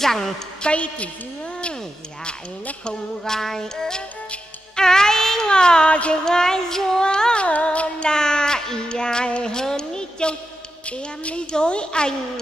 rằng cây thì dứa dại nó không gai. Ai ngờ thì gai dứa là dài hơn ý trông em lấy dối anh,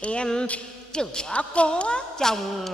em chữa có chồng.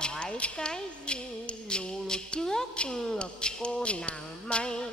Khỏi cái gì? Lù lù trước ngực cô nàng mây.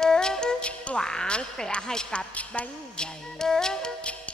Quả sẽ hai cặp bánh dày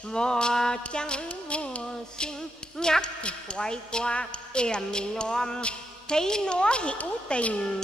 Mò trắng mùa xinh, nhắc thì quay qua, em nom thấy nó hữu tình.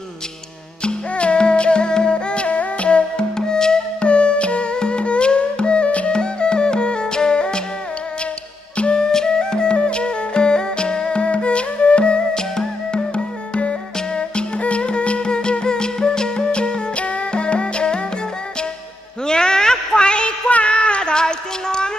Đời thì non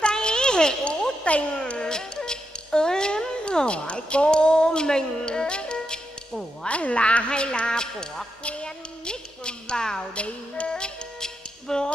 tay hữu tình ướm hỏi cô mình. Của là hay là của quen nhất vào đây? Vô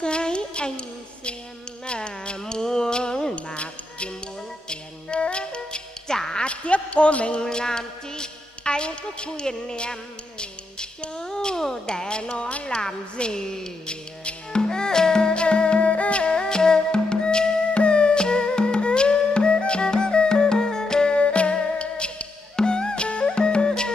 cái anh xem mà muốn bạc thì muốn tiền. Trả tiếp cô mình làm chi, anh cứ khuyên em, chớ để nó làm gì.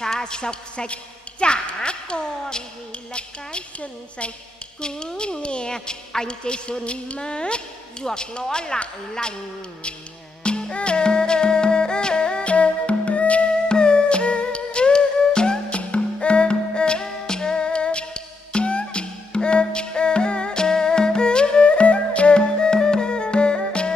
Ta xa sọc sạch, chả còn gì là cái xuân xanh cứ nghe anh chơi xuân mát, ruột nó lại lành.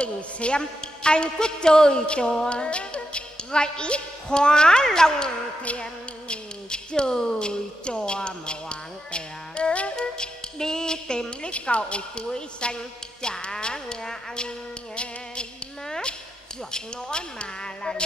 Mình xem. Anh cứ chơi trò gãy khóa lòng thèm. Chơi trò mà hoảng tè. Đi tìm lấy cậu chuối xanh, chả nghe anh nghe mát. Ruột nó mà lành.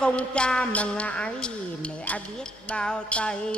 Công cha mà ngại mẹ biết bao tay.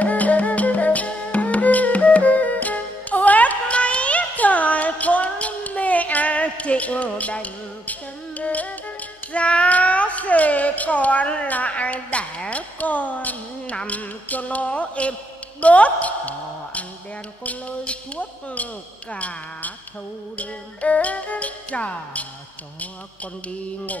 Con đi ngủ.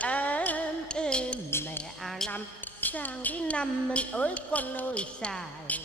Em êm mẹ năm sang đi năm mình ơi, con ơi, xài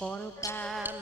con cam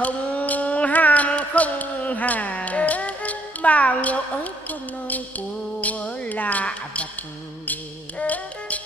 không ham không hà. Bao nhiêu ớt con ơi của lạ vật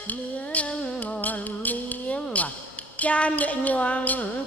miếng ngon miếng ngọt cha mẹ nhường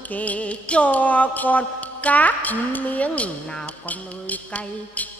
kể cho con. Các miếng nào con ơi cay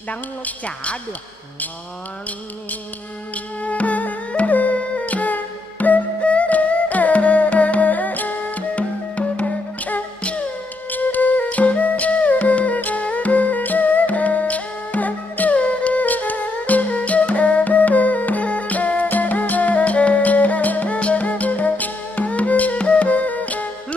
đắng nó chả được ngon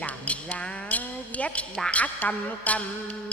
làm ra vết đã cầm cầm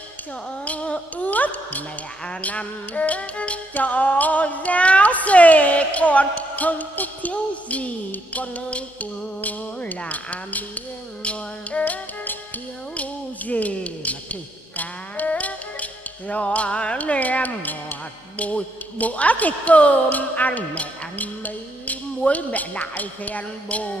bữa thì cơm ăn mẹ ăn mấy muối mẹ lại khen bồi.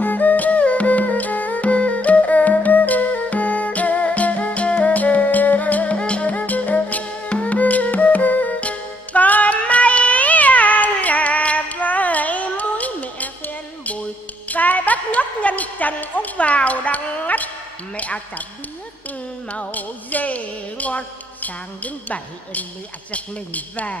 Lĩnh vẻ về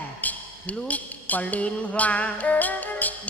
lúc còn lên hoa.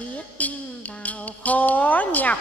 Biết bao khó nhọc,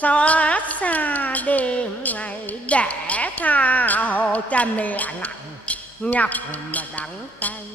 xót xa đêm ngày để tha. Hồ cha mẹ nặng nhọc mà đắng cay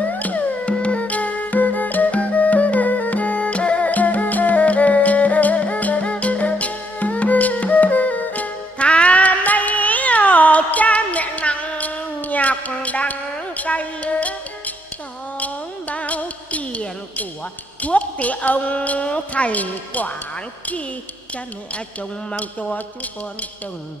ông thầy quản chi cha mẹ chồng mang cho chú con từng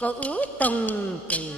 cữ từng kỳ.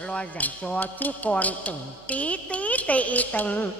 Lo dành cho chúng con từng tí tí tị từng.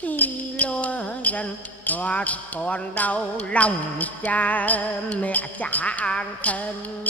Tí lo dần thoát còn đau lòng, cha mẹ chả an thân.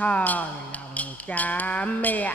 thờ lòng cha mẹ.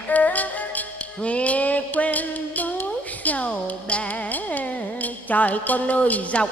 Nghe quên bố sầu bé, trời con ơi rộng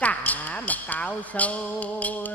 cả mà cao sâu.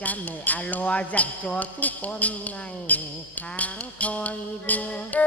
Cha mẹ lo dạy cho chúng con ngày tháng thôi đưa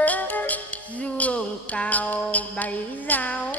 dương cao bấy dao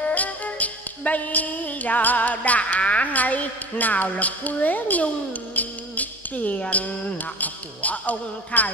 bây giờ đã hay nào là quế nhung tiền nợ của ông thầy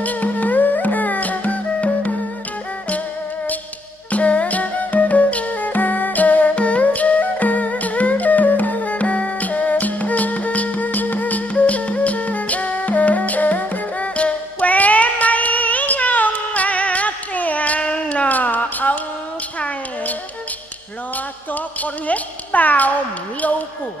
con hết bao nhiêu của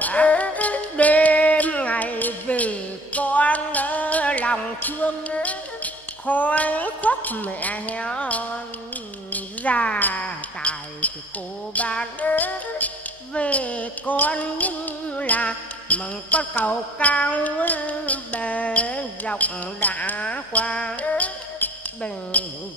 đêm ngày về con lòng thương. Khói khóc mẹ già tài thì cô bán. Về con nhưng là mừng con cầu cao, bề rộng đã qua. Bây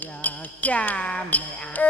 giờ cha mẹ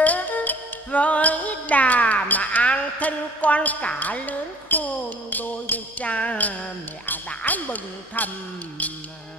với đà mà an thân con cả lớn khôn, đôi cha mẹ đã mừng thầm.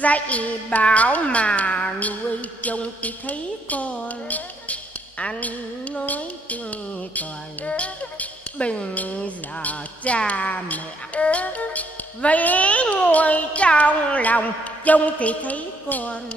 dạy bảo mà nuôi chồng thì thấy con anh nói tiếng còn bây giờ cha mẹ vậy ngồi trong lòng trông thì thấy con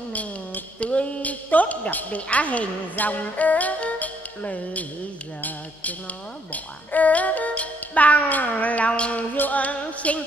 tươi tốt gặp đẽ hình dòng. Bây giờ cho nó bỏ bằng lòng dưỡng sinh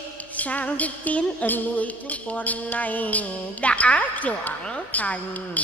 sang đức tín ân nuôi chúng con này đã trưởng thành.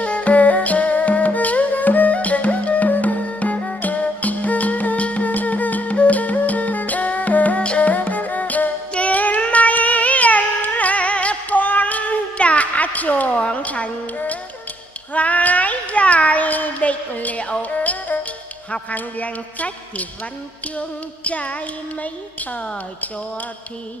Học hành sách thì văn chương, trai mấy thời cho thi,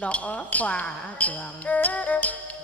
đỏ quả trường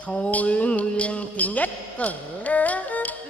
thôi nguyên thì nhất cử,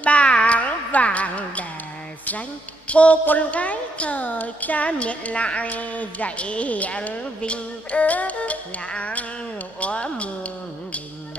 bảng vàng đà danh cô con gái thời cha mẹ lại dạy hiển vinh. Lãng lũa muôn đình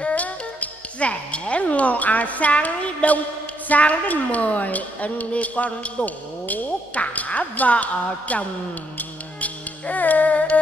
rẻ ngọ sang đông sang đến mười anh đi con đủ cả vợ chồng. Đến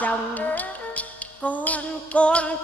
chồng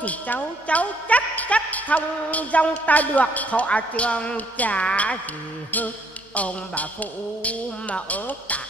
thì cháu cháu chắc chắc thông dòng ta được. Họ trường trả gì hơn, ông bà phụ mẫu tại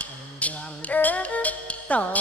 đường. Tớ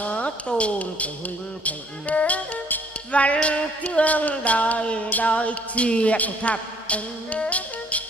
tôn tử huynh thịnh, văn chương đời đời chuyện thật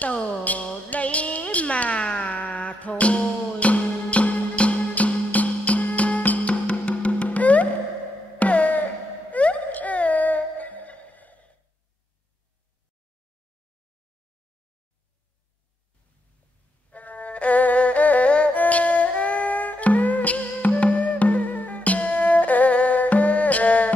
từ đấy mà thôi.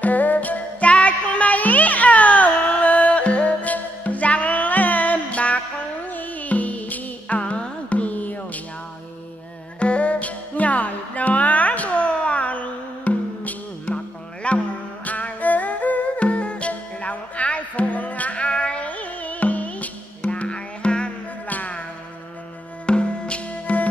Dark my ears.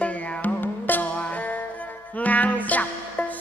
trèo đò. Ngang dọc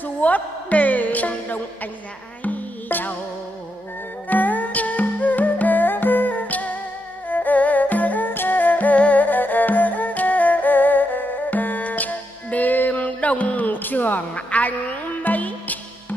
suốt đêm đông anh dãi đầu đêm đông trường anh mấy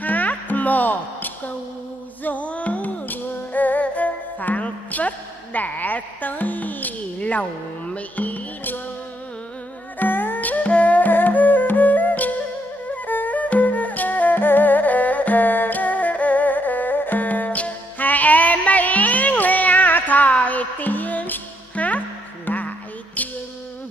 hát mò câu gió đưa. Phảng phất đã tới lầu mỹ nương.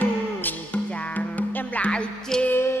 anh chàng em lại chê.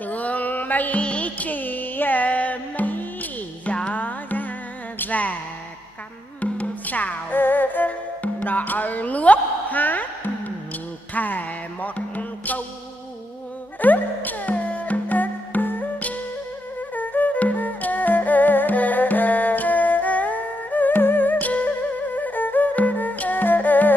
Tường mây chi mấy gió ra về cắm xào đợi nước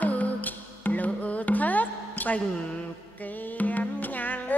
tư lữ thết bình kém nhang.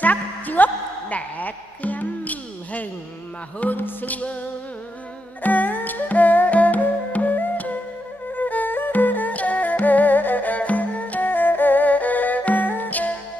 Sắc trước để kiếm hình mà hơn xưa.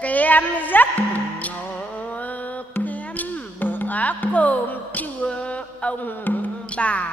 Kém rất ngộ kém bữa cơm trưa ông bà.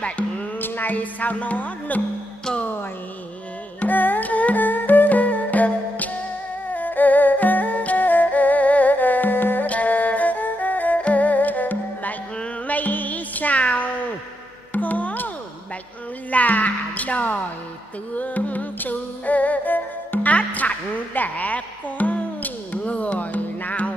bệnh này sao nó nực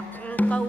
ngọt câu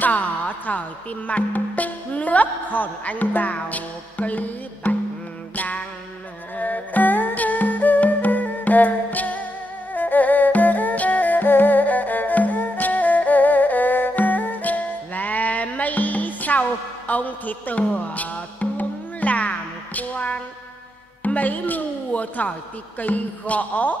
rồi thì kỳ khổ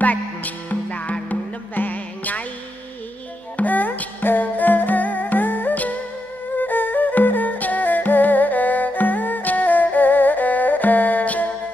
bạch đàn nó về ngay.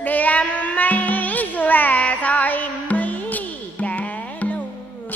Đem mấy về thôi mỹ để lâu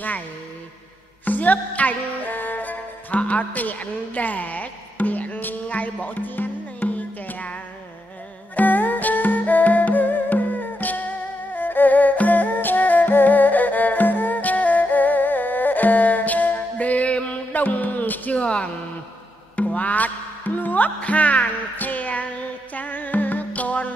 ngày. Rước anh thọ tiện để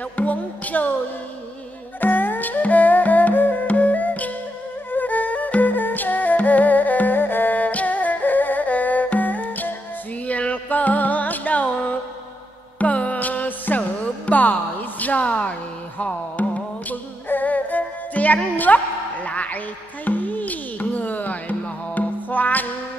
sẽ uống trời duyên cơ đầu cơ sở bởi rời họ bưng chén nước lại thấy người mà họ khoan.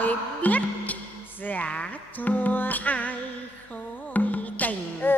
rồi biết. Giả thơ ai khối tình. Ừ.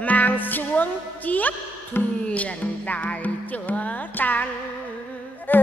Mang xuống chiếc thuyền đại chữa tan. Ừ.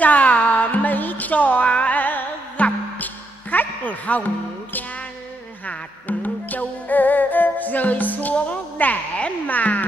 Chờ mấy trò gặp khách hồng gian hạt châu. Ừ. Rơi xuống để mà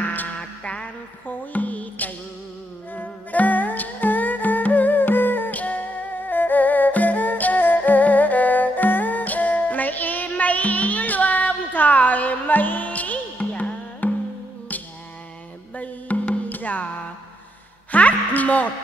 hát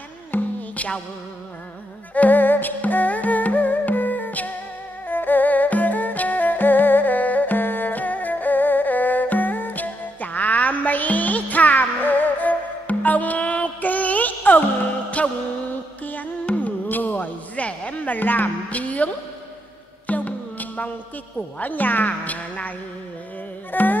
cái của nhà này.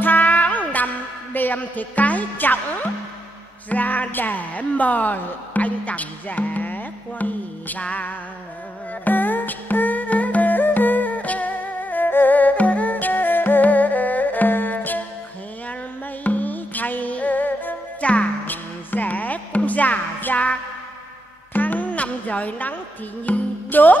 Trời nắng thì như đốt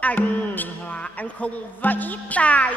anh hòa, anh không vẫy tay.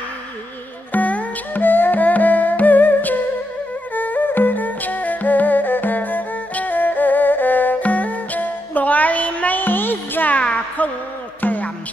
Đói mấy gà không thèm,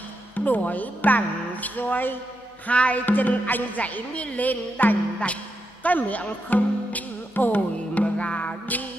đuổi bằng roi hai chân anh dậy mới lên đành đạch, cái miệng không ôi mà gà đi.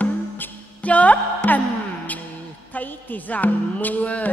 Sân chớp ầm. Thấy thì giỏi mưa.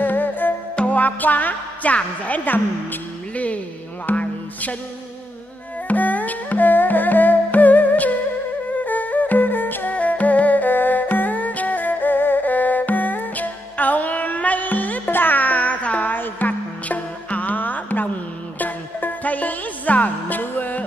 To quá, chàng rẽ nằm lì ngoài sân. Ông mấy ta rồi gặt ở đồng gần thấy giỏi mưa,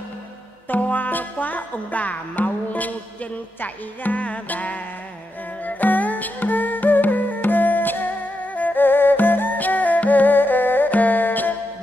to quá, ông bà mau chân chạy ra bà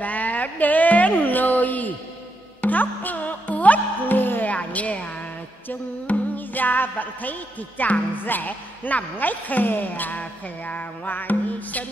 và đến nơi thóc ướt nhè nhè trông ra vẫn thấy thì chàng rẻ nằm ngay khè khè ngoài sân.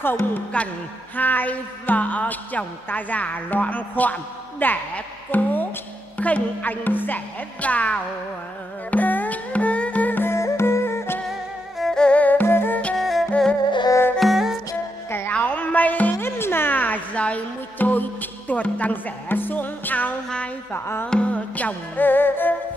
Không cần hai vợ chồng ta già lõm khọm để cố khinh anh sẽ vào. Kéo mấy mà rời mũi trôi, tuột tăng rẽ xuống ao hai vợ chồng.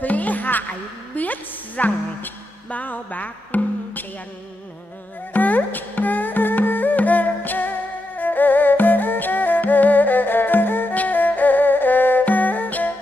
Phí hại biết rằng bao bạc tiền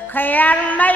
khen mấy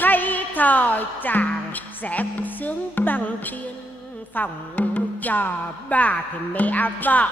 thay thời chàng sẽ sướng bằng tiên phòng trò bà thì mẹ vợ.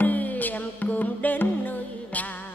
Đi em cơm đến nơi gà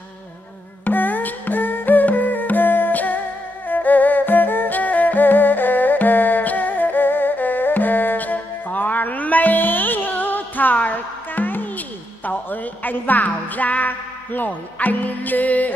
tội anh vào ra, ngồi anh lê.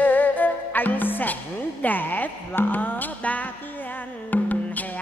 Anh sẵn để vợ ba cái anh hè.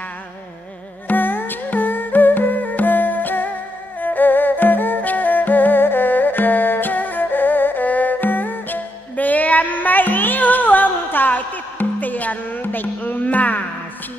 Đem mấy hương thời cái tiền định mà suy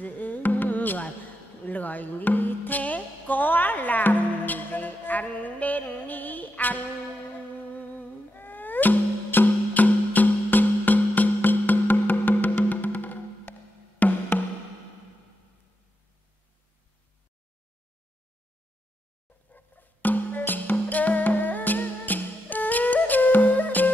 giữ người lười như thế có làm gì ăn nên đi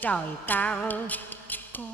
trời cao có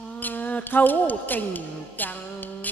thấu tình chẳng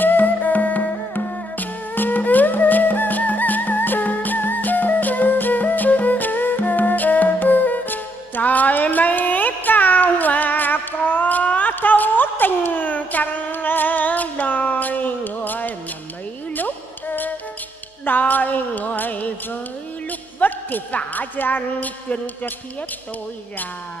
thì vả gian chuyên cho thiếp tôi già.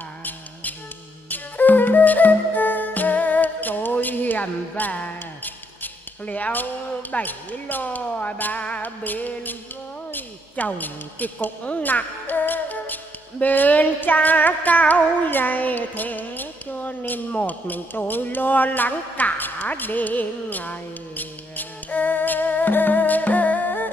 Tôi hiểm và léo bảy lo ba bên với chồng thì cũng nặng. Bên cha cao dày thế cho nên một mình tôi lo lắng cả đêm ngày.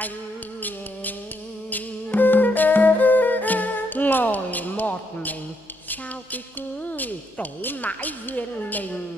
Canh ngồi một mình sao tôi cứ tối mãi duyên mình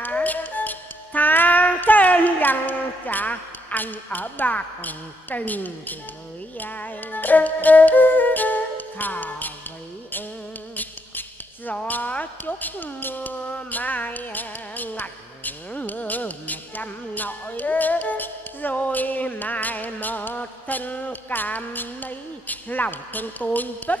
thân tôi vất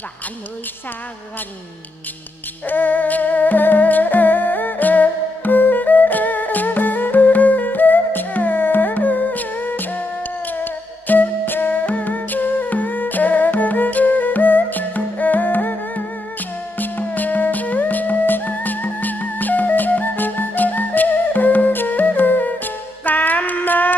vả nơi xa gần.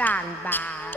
Đàn bà.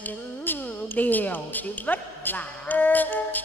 Những điều thì vất vả.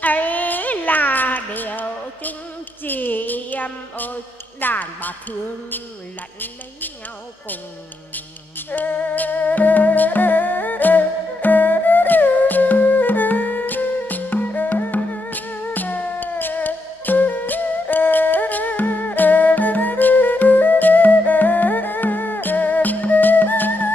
Ấy là điều chúng chị em ơi. Đàn bà thương lẫn lấy nhau cùng.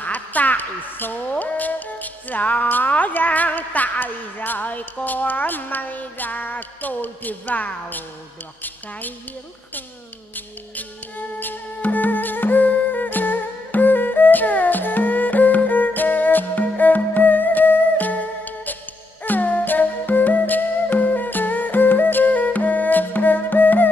Vả tại số rõ ràng tại rời có may ra, tôi thì vào được cái giếng khơi.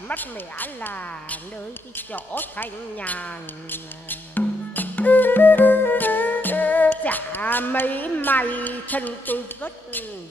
Mắt mẻ là nơi cái chỗ thanh nhàn. Chả mấy mày thân tôi vất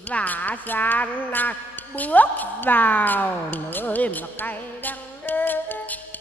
vả gian nan bước vào nơi mà cay đắng.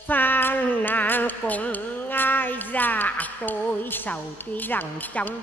Phàn nàn cùng ngai dạ tôi sầu tuy rằng trong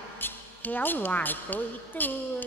khéo ngoài tôi tươi.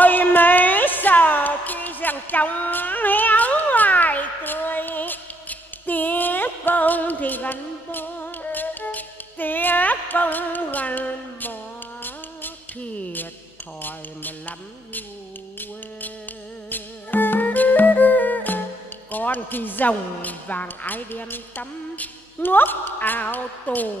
Con thì rồng vàng ai đem tắm nước áo tù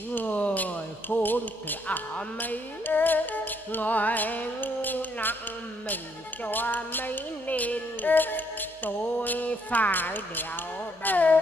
người khôn thì ở mấy người ngu nặng mình cho mấy nên tôi phải đèo đầu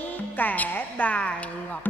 anh kẻ bài ngọc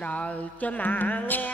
đời cho mà nghe.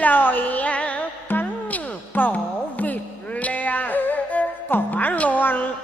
Lời cánh cổ vịt le, cỏ loan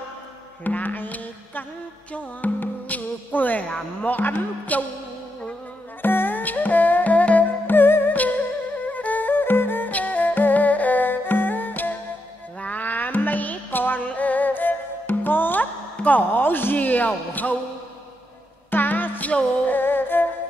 lại cánh cho quẻ mõm.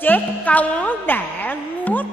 Chết công để nuốt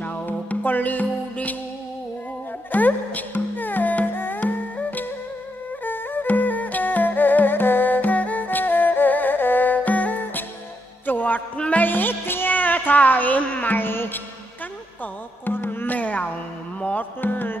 đầu con liêu điêu. Chuột mấy kia thời mày, cắn cổ con mèo một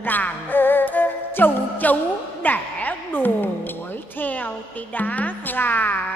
đàn. Chú chú để đuổi theo thì đá gà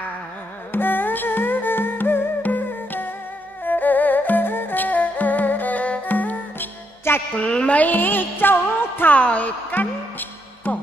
chạch mấy chỗ thời cắn cổ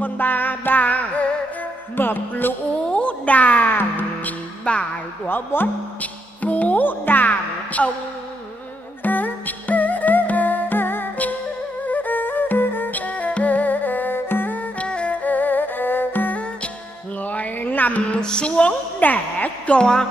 con ba ba bập lũ đàn bài đũa bốt vũ đàn ông. Ngồi nằm xuống để cho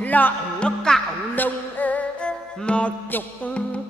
lợn nó cạo lông một chục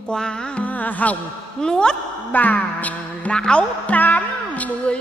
qua hồng nuốt bà lão tám mươi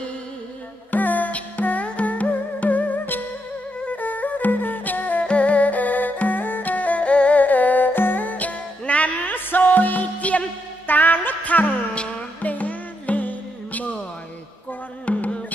nắm xôi chiêm ta nó thằng bé lên mười con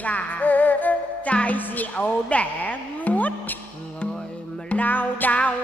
gà. Chai rượu để nuốt người mà lao đao.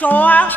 Cho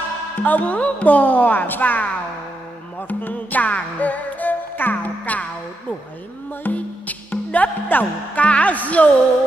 ống bò vào một đàn cào cào đuổi mấy đất đầu cá rô.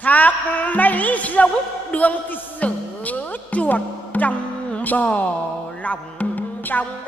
Thác mấy giống đường giữ chuột trong bò lòng trong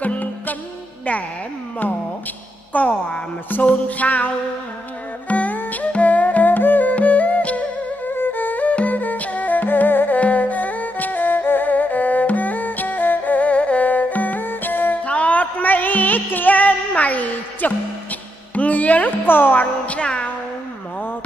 cân cân để mổ cỏ mà xôn xao. Thót mấy kia mày trực nghiến còn rào một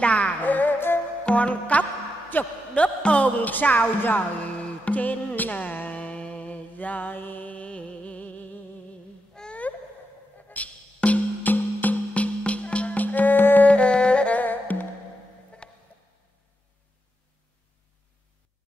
đàn. Con cóc trực đớp ồn sao rời trên này rời.